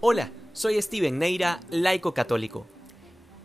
Hola, soy Steven Neira, laico católico.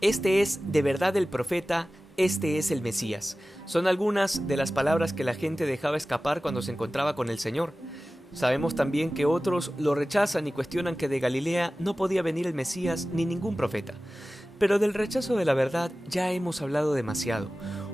Este es de verdad el profeta, este es el Mesías. Son algunas de las palabras que la gente dejaba escapar cuando se encontraba con el Señor. Sabemos también que otros lo rechazan y cuestionan que de Galilea no podía venir el Mesías ni ningún profeta. Pero del rechazo de la verdad ya hemos hablado demasiado.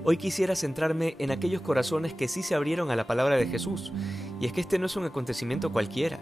Hoy quisiera centrarme en aquellos corazones que sí se abrieron a la palabra de Jesús. Y es que este no es un acontecimiento cualquiera.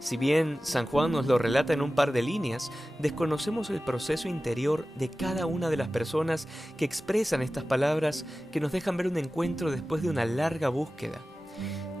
Si bien San Juan nos lo relata en un par de líneas, desconocemos el proceso interior de cada una de las personas que expresan estas palabras que nos dejan ver un encuentro después de una larga búsqueda.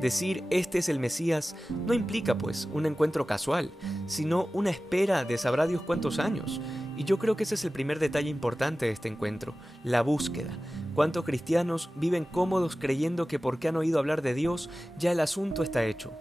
Decir este es el Mesías no implica pues un encuentro casual, sino una espera de sabrá Dios cuántos años. Y yo creo que ese es el primer detalle importante de este encuentro, la búsqueda. ¿Cuántos cristianos viven cómodos creyendo que porque han oído hablar de Dios ya el asunto está hecho?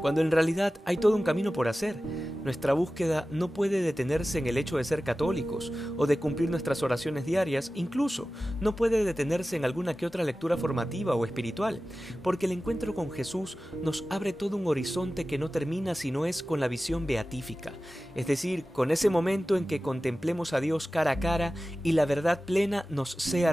Cuando en realidad hay todo un camino por hacer. Nuestra búsqueda no puede detenerse en el hecho de ser católicos o de cumplir nuestras oraciones diarias, incluso no puede detenerse en alguna que otra lectura formativa o espiritual, porque el encuentro con Jesús nos abre todo un horizonte que no termina si no es con la visión beatífica, es decir, con ese momento en que contemplemos a Dios cara a cara y la verdad plena nos sea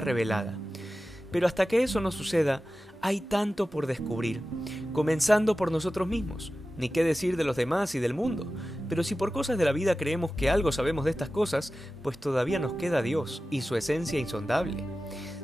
revelada. Pero hasta que eso no suceda, hay tanto por descubrir, comenzando por nosotros mismos, ni qué decir de los demás y del mundo. Pero si por cosas de la vida creemos que algo sabemos de estas cosas, pues todavía nos queda Dios y su esencia insondable.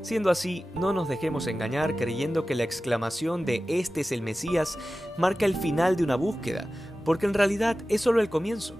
Siendo así, no nos dejemos engañar creyendo que la exclamación de Este es el Mesías marca el final de una búsqueda, porque en realidad es solo el comienzo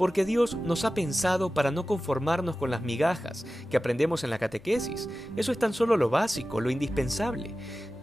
porque Dios nos ha pensado para no conformarnos con las migajas que aprendemos en la catequesis. Eso es tan solo lo básico, lo indispensable.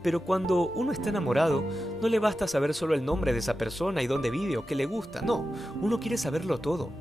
Pero cuando uno está enamorado, no le basta saber solo el nombre de esa persona y dónde vive o qué le gusta, no, uno quiere saberlo todo.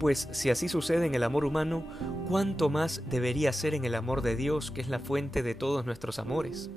Pues si así sucede en el amor humano, ¿cuánto más debería ser en el amor de Dios, que es la fuente de todos nuestros amores?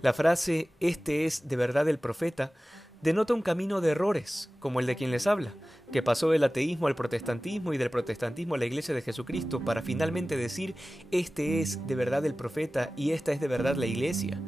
La frase, este es de verdad el profeta, denota un camino de errores, como el de quien les habla, que pasó del ateísmo al protestantismo y del protestantismo a la iglesia de Jesucristo para finalmente decir, este es de verdad el profeta y esta es de verdad la iglesia.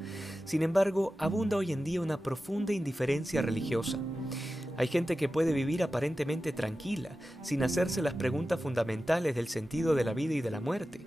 Sin embargo, abunda hoy en día una profunda indiferencia religiosa. Hay gente que puede vivir aparentemente tranquila, sin hacerse las preguntas fundamentales del sentido de la vida y de la muerte.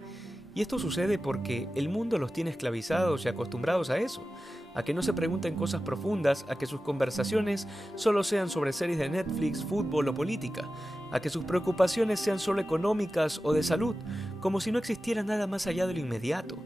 Y esto sucede porque el mundo los tiene esclavizados y acostumbrados a eso, a que no se pregunten cosas profundas, a que sus conversaciones solo sean sobre series de Netflix, fútbol o política, a que sus preocupaciones sean solo económicas o de salud, como si no existiera nada más allá de lo inmediato.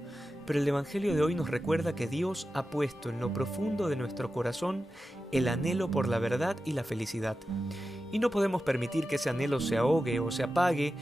Pero el Evangelio de hoy nos recuerda que Dios ha puesto en lo profundo de nuestro corazón el anhelo por la verdad y la felicidad. Y no podemos permitir que ese anhelo se ahogue o se apague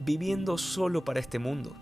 viviendo solo para este mundo.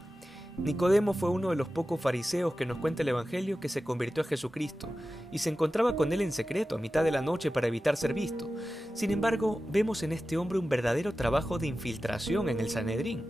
Nicodemo fue uno de los pocos fariseos que nos cuenta el Evangelio que se convirtió a Jesucristo y se encontraba con él en secreto a mitad de la noche para evitar ser visto. Sin embargo, vemos en este hombre un verdadero trabajo de infiltración en el Sanedrín.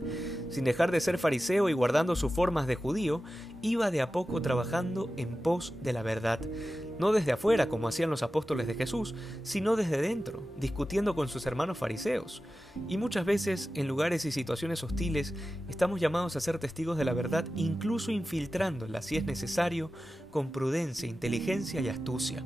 Sin dejar de ser fariseo y guardando sus formas de judío, iba de a poco trabajando en pos de la verdad, no desde afuera como hacían los apóstoles de Jesús, sino desde dentro, discutiendo con sus hermanos fariseos. Y muchas veces, en lugares y situaciones hostiles, estamos llamados a ser testigos de la verdad, incluso infiltrándola, si es necesario, con prudencia, inteligencia y astucia.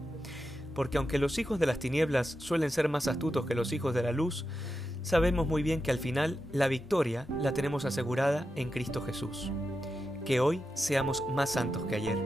Porque aunque los hijos de las tinieblas suelen ser más astutos que los hijos de la luz, sabemos muy bien que al final la victoria la tenemos asegurada en Cristo Jesús. Que hoy seamos más santos que ayer.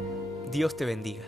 Dios te bendiga.